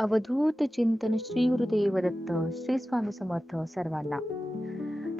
अवधूत चिंतन श्री गुरुदेव दत्त श्री स्वामी समर्थ सर्वांना.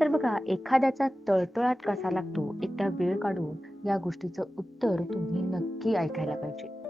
तर बघा एखाद्याचा तळतळाट कसा लागतो एकदा वेळ काढून या गोष्टीचं उत्तर तुम्ही नक्की ऐकायला पाहिजे.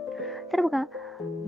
तर बघा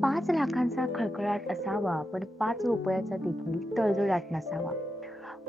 पाच लाखांचा खळखळाट असावा पण पाच रुपयाचा देखील तळजळाट नसावा.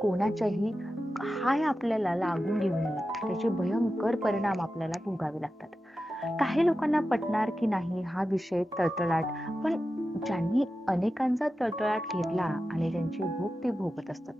कोणाच्याही हाय आपल्याला लागून घेऊ नये. त्याचे भयंकर परिणाम आपल्याला भोगावे लागतात. काही लोकांना पटणार की नाही हा विषय तळतळाट पण ज्यांनी अनेकांचा तळतळाट घेतला आणि त्यांची भूक ते भोगत असतात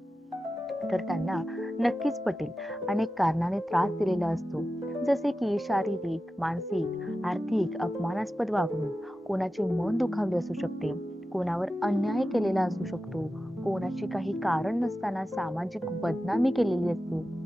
तर त्यांना नक्कीच पटेल. अनेक कारणाने त्रास दिलेला असतो. जसे की शारीरिक मानसिक आर्थिक अपमानास्पद वागणूक कोणाचे मन दुखावले असू शकते कोणावर अन्याय केलेला असू शकतो कोणाची काही कारण नसताना सामाजिक बदनामी केलेली असते.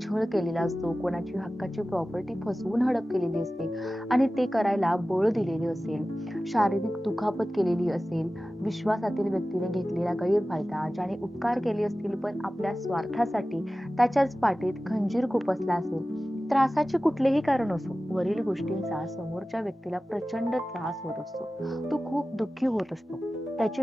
छळ केलेला असतो. कोणाची हक्काची प्रॉपर्टी फसवून हडप केलेली असते आणि ते करायला बळ दिलेले असेल. शारीरिक दुखापत केलेली असेल. विश्वासातील व्यक्तीने घेतलेला गैरफायदा ज्याने उपकार केले असतील पण आपल्या स्वार्थासाठी त्याच्याच पाठीत खंजीर खुपसला असेल त्रासाचे कुठलेही कारण असो वरील गोष्टींचा समोरच्या व्यक्तीला प्रचंड त्रास होत असतो. तो खूप दुःखी होत असतो. त्याचे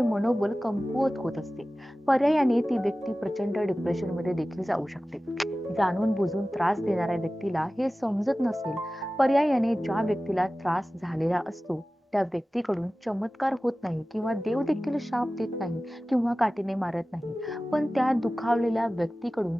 मनोबल कमकुवत होत असते. पर्यायाने ती व्यक्ती प्रचंड डिप्रेशनमध्ये देखील जाऊ शकते. जाणून बुजून त्रास देणाऱ्या व्यक्तीला हे समजत नसेल पर्यायाने ज्या व्यक्तीला त्रास झालेला असतो त्या व्यक्तीकडून चमत्कार होत नाही किंवा देव देखील शाप देत नाही किंवा काठीने मारत नाही. पण त्या दुखावलेल्या व्यक्तीकडून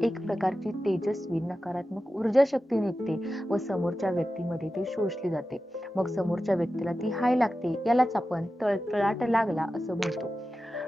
एक प्रकारची तेजस्वी नकारात्मक ऊर्जा शक्ती निघते व समोरच्या व्यक्तीमध्ये ती शोषली जाते. मग समोरच्या व्यक्तीला ती हाय लागते यालाच आपण तळतळाट लागला असं म्हणतो.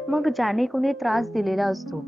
मग ज्याने कोणी त्रास दिलेला असतो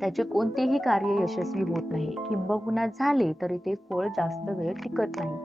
त्याचे कोणतेही कार्य यशस्वी होत नाही. किंबहुना झाले तरी ते फळ जास्त वेळ टिकत नाही.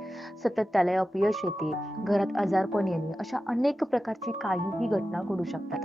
सतत त्याला अपयश येते. घरात आजारपण येणे अशा अनेक प्रकारची काहीही घटना घडू शकतात.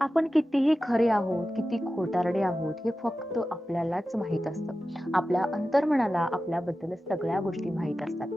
आपण कितीही खरे आहोत किती खोटारडे आहोत हे फक्त आपल्यालाच माहीत असतं. आपल्या अंतर्मनाला आपल्याबद्दल सगळ्या गोष्टी माहीत असतात.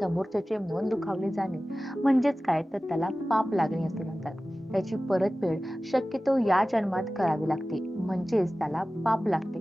समोरच्याचे मन दुखावले जाणे म्हणजेच काय? तर त्याला पाप लागणे असे म्हणतात. त्याची परतफेड शक्यतो या जन्मात करावी लागते. म्हणजेच त्याला पाप लागते.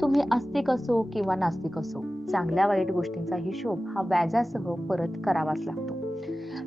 तुम्ही आस्तिक असो किंवा नास्तिक असो चांगल्या वाईट गोष्टींचा हिशोब हा व्याजासह परत करावाच लागतो.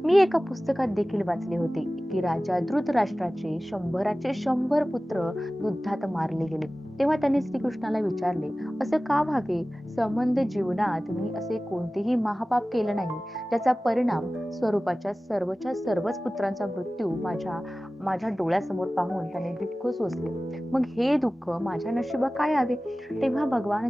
मी एका पुस्तकात देखील वाचले होते की राजा धृतराष्ट्राचे शंभराचे शंभर पुत्र युद्धात मारले गेले. तेव्हा त्यांनी श्रीकृष्णाला विचारले असं का व्हावे? संबंध जीवनात मी असे कोणतेही महापाप केलं नाही त्याचा परिणाम स्वरूपाच्या सर्वच्या सर्वच पुत्रांचा मृत्यू माझ्या माझ्या डोळ्यासमोर पाहून त्याने दुःख सोसले. मग हे दुःख माझ्या नशिबा काय आवे तेव्हा भगवान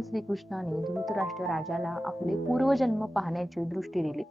श्रीकृष्णाने धृतराष्ट्र राजाला आपले पूर्वजन्म पाहण्याची दृष्टी दिली.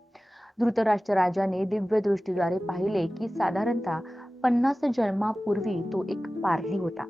धृतराष्ट्र राजाने दिव्य दृष्टीद्वारे पाहिले की साधारणतः पन्नास जन्मापूर्वी तो एक पारधी होता.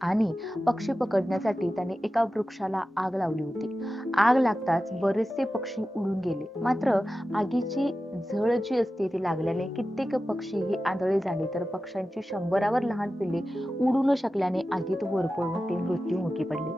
आणि पक्षी पकडण्यासाठी त्याने एका वृक्षाला आग लावली होती. आग लागताच बरेचसे पक्षी उडून गेले. मात्र आगीची झळ जी असते ती लागल्याने कित्येक पक्षी ही आंधळे झाले. तर पक्ष्यांची शंभरावर लहान पिल्ले उडू न शकल्याने आगीत होरपळून ते मृत्यूमुखी पडले.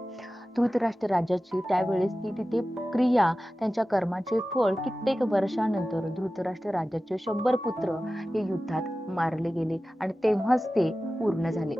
धृतराष्ट्र राजाची त्यावेळेस ती तिथे क्रिया त्यांच्या कर्माचे फळ कित्येक वर्षानंतर धृतराष्ट्र राजाचे शंभर पुत्र हे युद्धात मारले गेले आणि तेव्हाच ते पूर्ण झाले.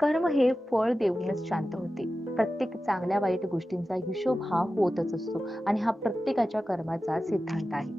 कर्म हे फळ देऊनच शांत होते. प्रत्येक चांगल्या वाईट गोष्टींचा हिशोब हा होतच असतो आणि हा प्रत्येकाच्या कर्माचा सिद्धांत आहे.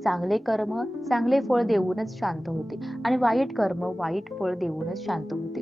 चांगले कर्म चांगले फळ देऊनच शांत होते आणि वाईट कर्म वाईट फळ देऊनच शांत होते.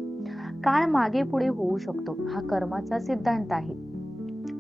काळ मागे पुढे होऊ शकतो हा कर्माचा सिद्धांत आहे.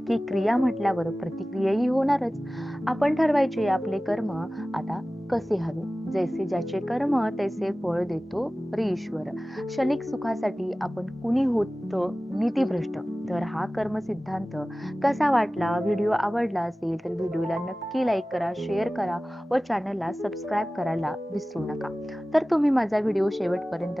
की क्रिया म्हटल्यावर प्रतिक्रियाही होणारच. आपण ठरवायचे आपले कर्म आता कसे हवे? जैसे ज्याचे कर्म तैसे फळ देतो रे ईश्वर. क्षणिक सुखासाठी आपण कुणी होतो नीतीभ्रष्ट? तर हा कर्म सिद्धांत कसा वाटला? व्हिडिओ आवडला असेल तर व्हिडिओला नक्की लाईक करा शेअर करा व चॅनलला सबस्क्राईब करायला विसरू नका. तर तुम्ही माझा व्हिडिओ शेवटपर्यंत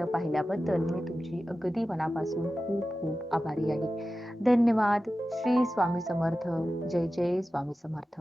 पाहिल्याबद्दल मी तुमची अगदी मनापासून खूप खूप आभारी आहे. धन्यवाद. श्री स्वामी समर्थ. जय जय स्वामी समर्थ.